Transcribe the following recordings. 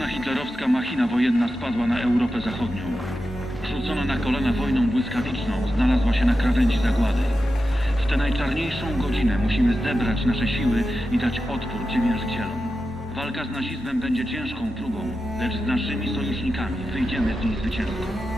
Okrutna hitlerowska machina wojenna spadła na Europę Zachodnią. Rzucona na kolana wojną błyskawiczną, znalazła się na krawędzi zagłady. W tę najczarniejszą godzinę musimy zebrać nasze siły i dać odpór ciemiężycielom. Walka z nazizmem będzie ciężką próbą, lecz z naszymi sojusznikami wyjdziemy z niej zwycięsko.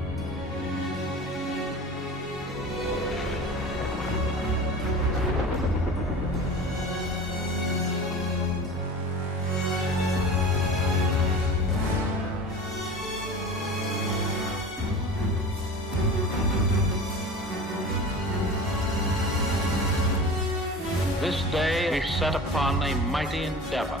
Day is set upon a mighty endeavor,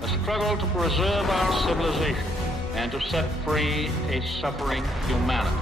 a struggle to preserve our civilization and to set free a suffering humanity.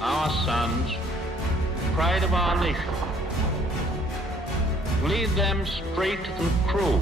Our sons, pride of our nation, lead them straight and true.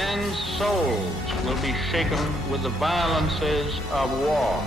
Men's souls will be shaken with the violences of war.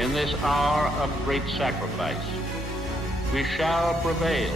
In this hour of great sacrifice, we shall prevail.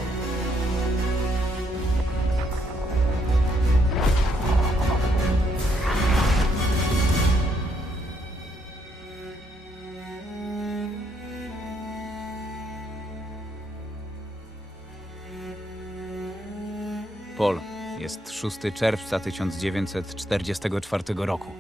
Jest 6 czerwca 1944 roku.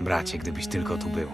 Bracie, gdybyś tylko tu był.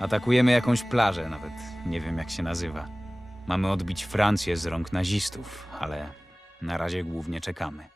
Atakujemy jakąś plażę, nawet nie wiem jak się nazywa. Mamy odbić Francję z rąk nazistów, ale na razie głównie czekamy.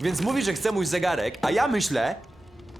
Więc mówi, że chce mój zegarek, a ja myślę,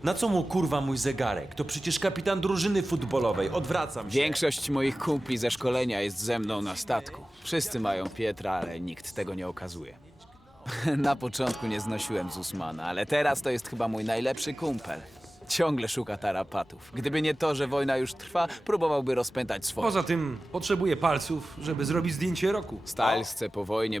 na co mu kurwa mój zegarek? To przecież kapitan drużyny futbolowej, odwracam się. Większość moich kumpli ze szkolenia jest ze mną na statku. Wszyscy mają Pietra, ale nikt tego nie okazuje. Na początku nie znosiłem Zusmana, ale teraz to jest chyba mój najlepszy kumpel. Ciągle szuka tarapatów. Gdyby nie to, że wojna już trwa, próbowałby rozpętać swoje. Poza tym potrzebuję palców, żeby zrobić zdjęcie roku. Styles chce po wojnie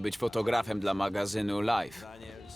być fotografem dla magazynu Life.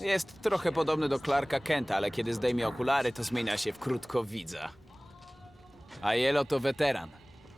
Jest trochę podobny do Clarka Kenta, ale kiedy zdejmie okulary, to zmienia się w krótkowidza. A Jelo to weteran.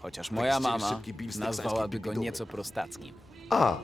Chociaż moja mama nazwałaby go nieco prostackim. A,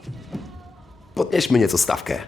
podnieśmy nieco stawkę.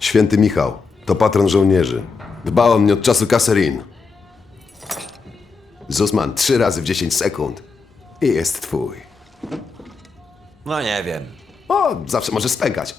Święty Michał to patron żołnierzy. Dba o mnie od czasu Kaserin. Zusman trzy razy w 10 sekund i jest twój. No nie wiem. O, zawsze możesz spękać.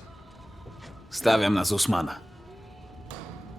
Stawiam na Zusmana.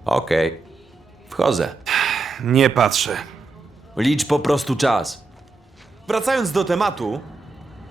Okej. Wchodzę. Nie patrzę. Licz po prostu czas. Wracając do tematu,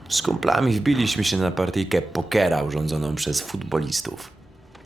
z kumplami wbiliśmy się na partyjkę pokera urządzoną przez futbolistów.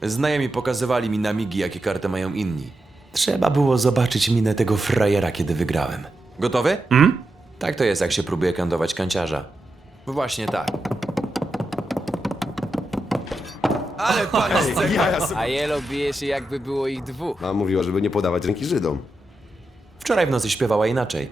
Znajomi pokazywali mi na migi, jakie karty mają inni. Trzeba było zobaczyć minę tego frajera, kiedy wygrałem. Gotowy? Mm? Tak to jest, jak się próbuje kandować kanciarza. Właśnie tak. Ale pan A Jelo bije się jakby było ich dwóch. A mówiła, żeby nie podawać ręki Żydom. Wczoraj w nocy śpiewała inaczej.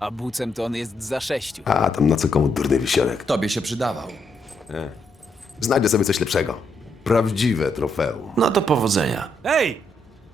A bucem to on jest za sześciu. A, tam na co komu durny wisiorek. Tobie się przydawał. Znajdę sobie coś lepszego. Prawdziwe trofeum. No to powodzenia. Ej!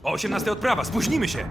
O 18 odprawa, spóźnimy się!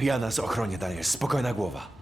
Ja nas ochronię, Daniel. Spokojna głowa.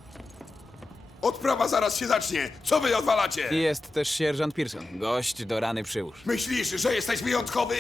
Odprawa zaraz się zacznie. Co wy odwalacie? I jest też sierżant Pearson. Gość do rany przyłóż. Myślisz, że jesteś wyjątkowy?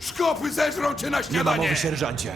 Szkopy zeżrą cię na Nie ma śniadanie. mowy, sierżancie.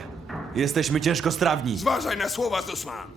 Jesteśmy ciężko strawni. Zważaj na słowa Zusman.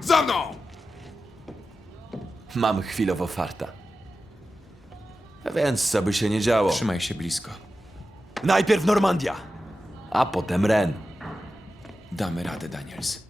Za mną! Mam chwilowo farta. A więc co by się nie działo? Trzymaj się blisko. Najpierw Normandia, a potem Ren. Damy radę, Daniels.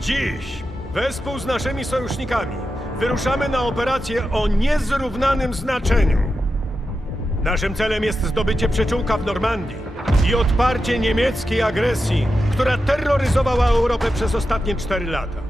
Dziś, wespół z naszymi sojusznikami, wyruszamy na operację o niezrównanym znaczeniu. Naszym celem jest zdobycie przyczółka w Normandii i odparcie niemieckiej agresji, która terroryzowała Europę przez ostatnie cztery lata.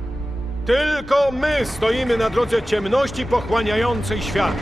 Tylko my stoimy na drodze ciemności pochłaniającej świat.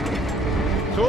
Tu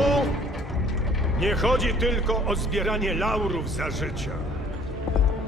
nie chodzi tylko o zbieranie laurów za życia.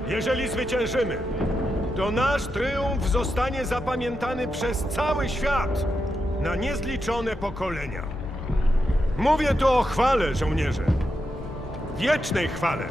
Jeżeli zwyciężymy, to nasz triumf zostanie zapamiętany przez cały świat na niezliczone pokolenia. Mówię tu o chwale, żołnierze. Wiecznej chwale.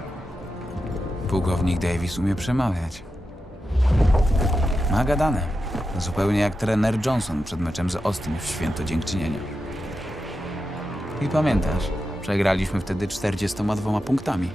Pułkownik Davis umie przemawiać. Ma gadane. Zupełnie jak trener Johnson przed meczem z Austin w święto dziękczynienia. I pamiętasz, przegraliśmy wtedy 42 punktami.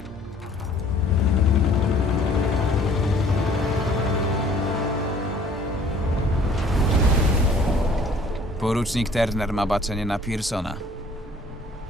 Porucznik Turner ma baczenie na Pearsona.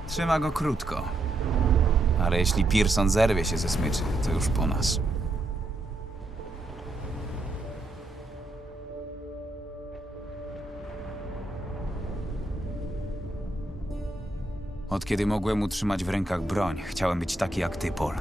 Trzyma go krótko. Ale jeśli Pearson zerwie się ze smyczy, to już po nas. Od kiedy mogłem utrzymać w rękach broń, chciałem być taki jak ty, Paul.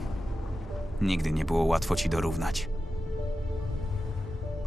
Nigdy nie było łatwo ci dorównać.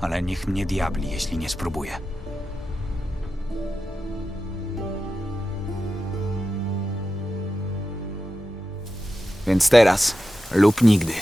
Ale niech mnie diabli, jeśli nie spróbuję. Więc teraz lub nigdy.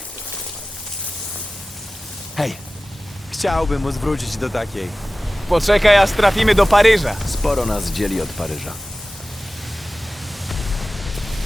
Hej, chciałbym móc wrócić do takiej. Poczekaj, aż trafimy do Paryża. Sporo nas dzieli od Paryża.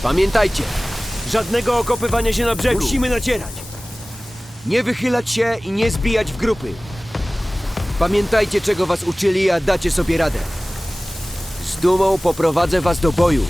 Pamiętajcie, żadnego okopywania się na brzegu. Musimy nacierać. Nie wychylać się i nie zbijać w grupy. Pamiętajcie, czego was uczyli, a dacie sobie radę. Z dumą poprowadzę was do boju.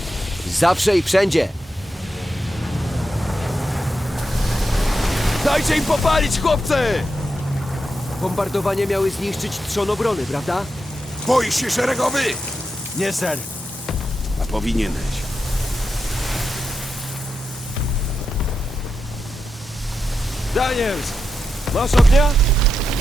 Zawsze i wszędzie. Dajcie im popalić, chłopcy! Bombardowanie miały zniszczyć trzon obrony, prawda? Boisz się szeregowy? Nie, ser. A powinieneś. Daniels, masz ognia?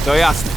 To jasne.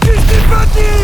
Czysty padnij!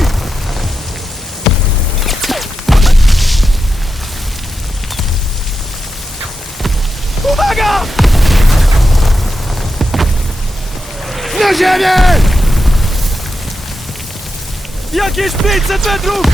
Jakieś 500 metrów!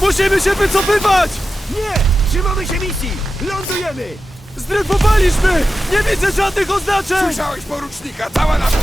Musimy się wycofywać! Nie! Trzymamy się misji! Lądujemy! Zdryfowaliśmy! Nie widzę żadnych oznaczeń! Słyszałeś porucznika, cała naprzód!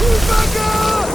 Uwaga!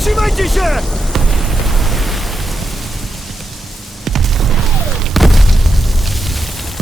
Trzymajcie się!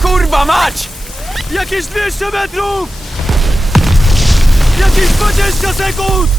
Kurwa mać! Jakieś 200 metrów! Jakieś 20 sekund!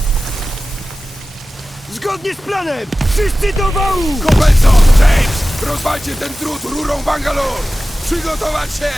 Zgodnie z planem! Wszyscy do wału! Kopelco, James! Rozwalcie ten drut rurą Bangalore! Przygotować się!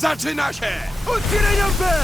Zaczyna się! Otwieraj rampę!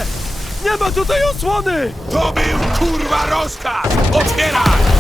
Nie ma tutaj osłony! To był kurwa rozkaz! Otwieraj!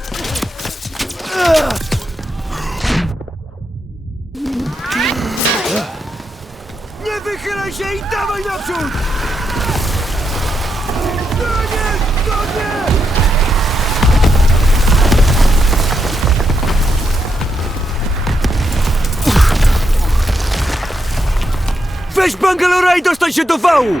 Bangalora i dostań się do wału!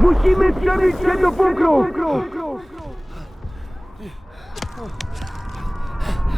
Musimy przebić się do bunkru!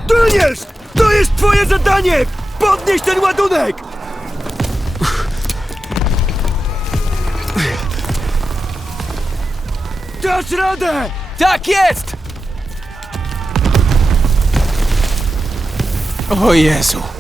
Daniels! To jest twoje zadanie! Podnieś ten ładunek! Dasz radę! Tak jest! O Jezu!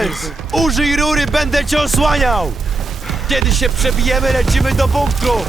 Daniels! Użyj rury, będę cię osłaniał! Kiedy się przebijemy, lecimy do bunkru!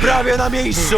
Prawie na miejscu!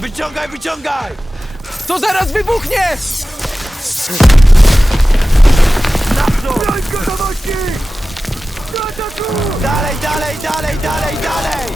Wyciągaj, wyciągaj! To zaraz wybuchnie! Broń gotowości! Dalej, dalej, dalej, dalej, dalej!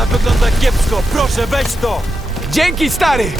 Do wygląda kiepsko, proszę weź to! Dzięki, stary!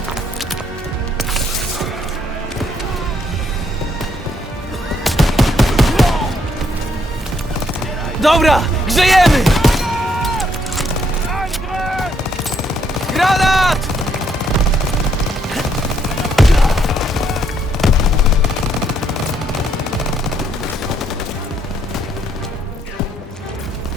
Dobra, grzejemy!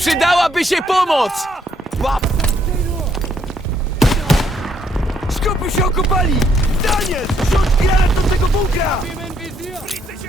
Przydałaby się pomoc! Łap! Szkopy się okopali! Daniel, rzuć granat do tego bunkra!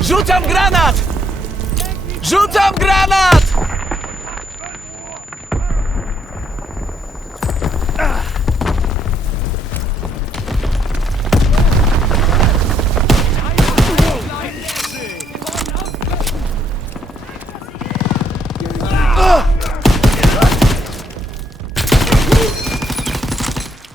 Rzucam granat! Rzucam granat!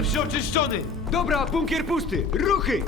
Pierwszy oczyszczony! Dobra, bunkier pusty! Ruchy!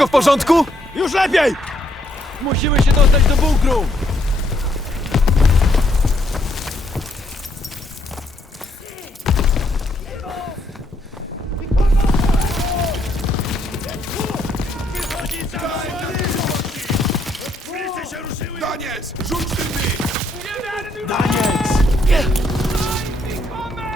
Wszystko w porządku? Już lepiej! Musimy się dostać do bunkru!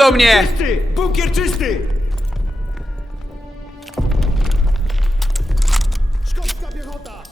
do mnie! Czysty! Bunkier czysty! Szkocka piechota!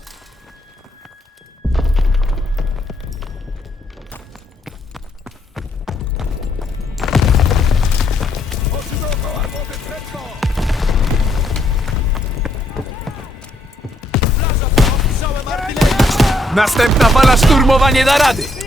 Następna fala szturmowa nie da rady!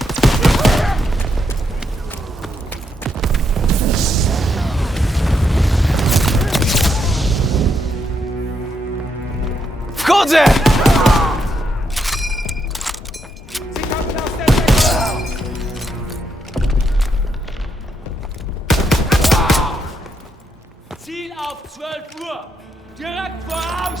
Direkt voraus!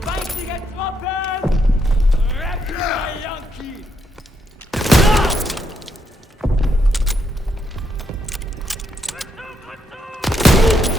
Feindliche Truppen! Rapid Yankee!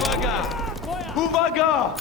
Uwaga! Uwaga!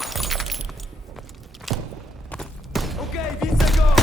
Okej, widzę go!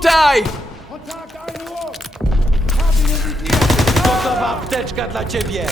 Tutaj! Gotowa apteczka dla ciebie!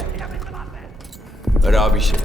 Robi się.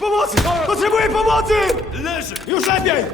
Pomocy! Potrzebuję pomocy! Leży! Już lepiej!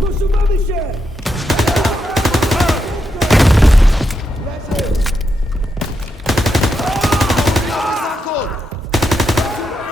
Posuwamy się!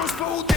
Już południa!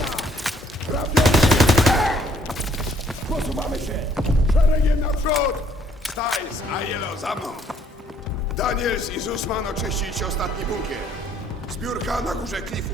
Posuwamy się! Szeregiem naprzód! Stajs, Aiello, za mną! Daniels i Zusman oczyścić ostatni bunkier. Zbiórka na górze klifu.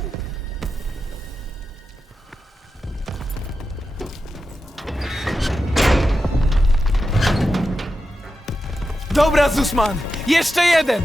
Dobra, Zusman! Jeszcze jeden!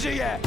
Żyje!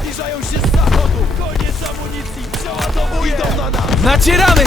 Zbliżają się z zachodu! Koniec amunicji! Przeładowuję! Idą na nas! Nacieramy!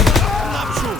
Naprzód!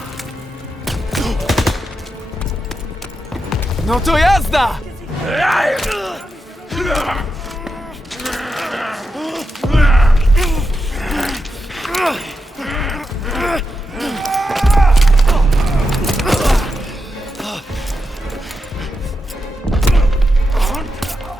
No to jazda!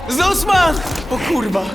Zusman! O kurwa!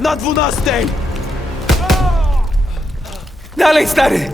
Na dwunastej! Dalej, stary!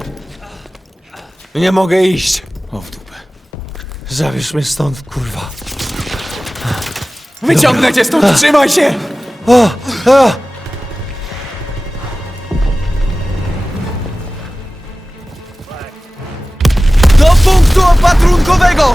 Nie mogę iść. O w dupę. Zabierz mnie stąd, kurwa. Wyciągnę cię stąd, trzymaj się! O! Do punktu opatrunkowego!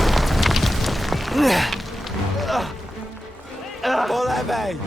Po lewej!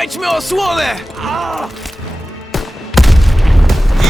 Znajdźmy osłonę!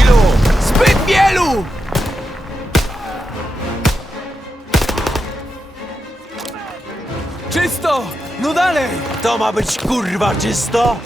Ilu? Zbyt wielu! Czysto! No dalej! To ma być kurwa czysto?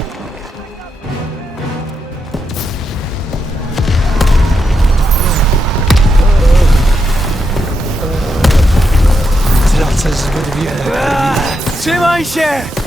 Tracę zbyt wiele. Trzymaj się!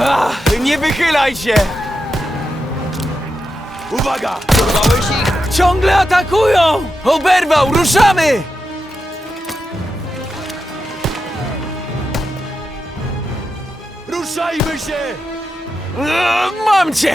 Ach, Nie wychylaj się! Uwaga! Dorwałeś ich? Ciągle atakują! Oberwał, ruszamy! Ruszajmy się! Mam cię!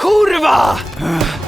Kurwa!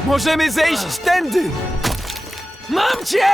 Możemy zejść tędy! Mam cię!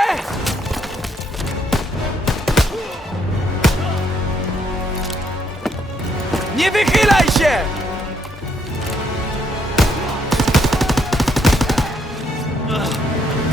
Nie wychylaj się!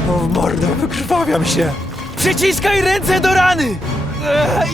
O w mordę, wykrwawiam się! Przyciskaj ręce do rany!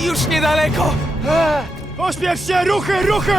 Już niedaleko! Pośpiesz się! Ruchy, ruchy!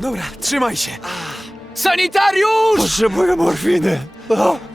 Dobra, trzymaj się! Sanitariusz! Potrzebuję morfiny! O.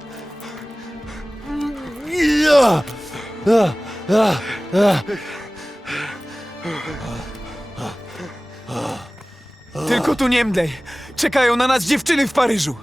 Tylko tu nie mdlej. Czekają na nas dziewczyny w Paryżu.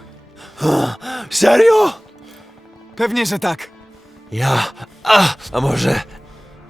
Serio? Pewnie, że tak. Ja. A, a może.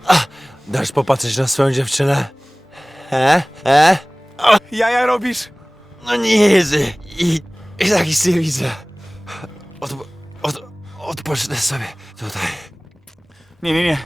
A, dasz popatrzeć na swoją dziewczynę? E? E? Jaja robisz? No nie jezy. I, i taki sobie widzę. Od, od, odpocznę sobie tutaj. Nie, nie, nie.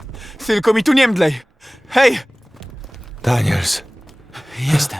Tylko mi tu nie mdlej. Hej! Daniels, Jestem.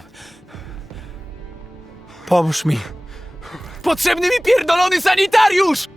pomóż mi. Potrzebny mi pierdolony sanitariusz!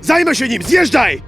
Zajmę się nim, zjeżdżaj!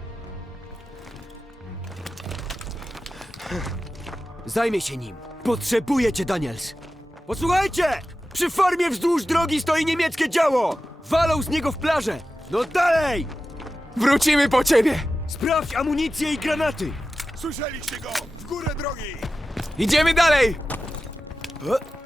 Zajmie się nim. Potrzebuję cię, Daniels. Posłuchajcie! Przy farmie wzdłuż drogi stoi niemieckie działo! Walą z niego w plażę! No dalej! Wrócimy po ciebie! Sprawdź amunicję i granaty! Słyszeliście go! W górę drogi! Idziemy dalej!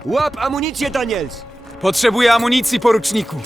Łap amunicję, Daniels! Potrzebuję amunicji, poruczniku.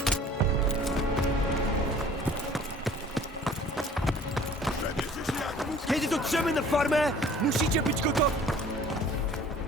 Przebierzcie się jak! Kiedy dotrzemy na farmę, musicie być gotowi!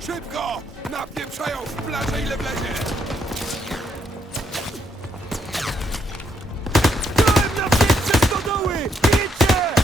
Szybko! Napieprzają w plażę ile wlezie! Stodoły! Idźcie!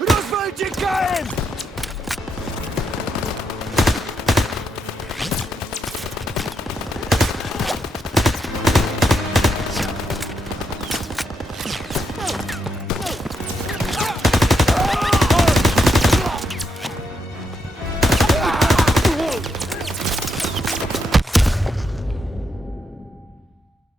Rozwalcie KM!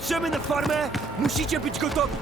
Dotrzemy na farmę, musicie być gotowi!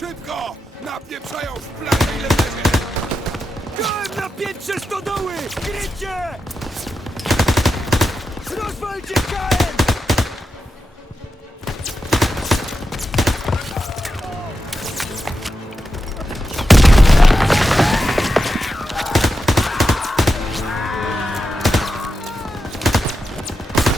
Szybko! Napieprzają w plażę ile wlezie! Gołem na piętrze stodoły! Krycie! Rozwalcie KM!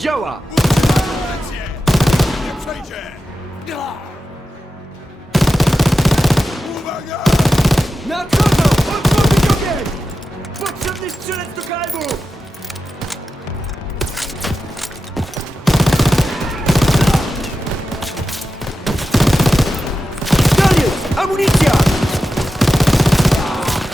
Działa!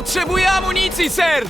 Potrzebuję amunicji, ser!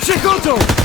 Przechodzą!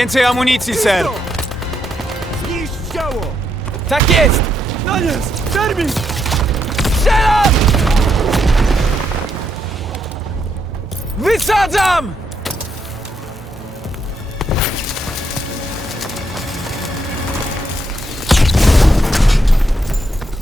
Więcej amunicji, ser! Zniszcz działo! Tak jest! Daniels! Termin! Strzelam! Wysadzam!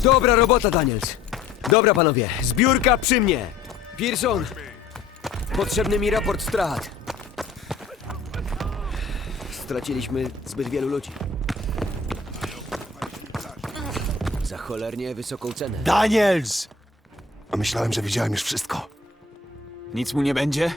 Dobra robota, Daniels. Dobra, panowie, zbiórka przy mnie. Pearson, potrzebny mi raport strat. Straciliśmy zbyt wielu ludzi. Za cholernie wysoką cenę. Daniels! A myślałem, że widziałem już wszystko. Nic mu nie będzie?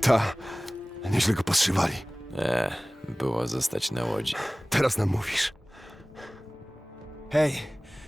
Ta, nieźle go podszywali. E, było zostać na łodzi. Teraz nam mówisz. Hej,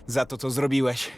za to, co zrobiłeś.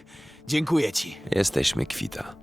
Dziękuję ci. Jesteśmy kwita.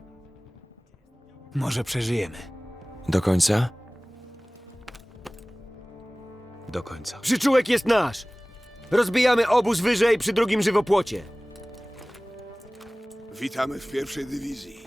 Może przeżyjemy. Do końca? Do końca. Przyczółek jest nasz! Rozbijamy obóz wyżej przy drugim żywopłocie. Witamy w pierwszej dywizji.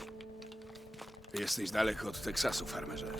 Jesteś daleko od Teksasu, farmerze.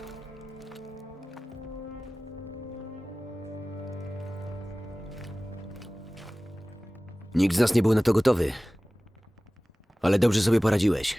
Nikt z nas nie był na to gotowy. Ale dobrze sobie poradziłeś.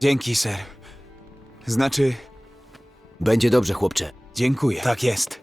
Dzięki, ser. Znaczy, Będzie dobrze, chłopcze. dziękuję. Tak jest.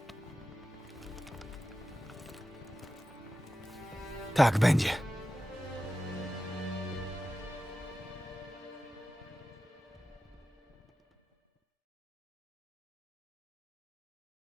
Tak będzie.